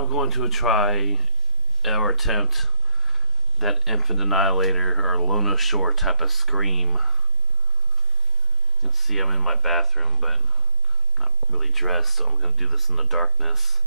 I'm going to try or attempt that Infant Annihilator or Lorna Shore type of scream. You can see I'm in my bathroom, but I'm not really dressed, so I'm going to do this in the darkness.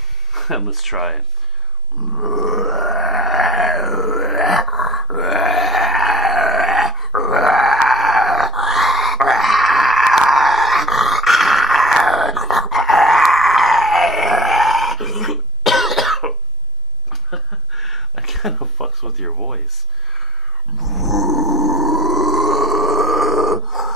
let's try it. Kind of fucks with your voice.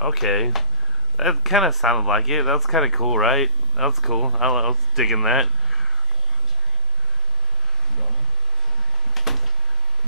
okay. That kind of sounded like it. That's kind of cool, right? That's cool. I was digging that.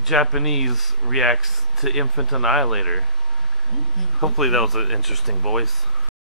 Japanese reacts to Infant Annihilator. Hopefully that was an interesting voice.